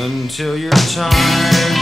until you're tired.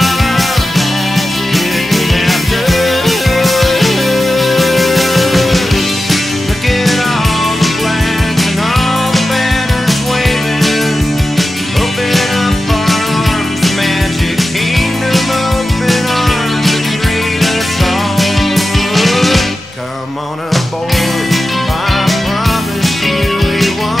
On aboard. I promise you we won't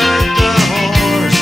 hurt the horse.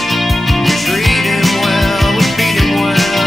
Treat him well, feed him well.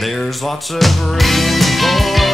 There's lots of room for.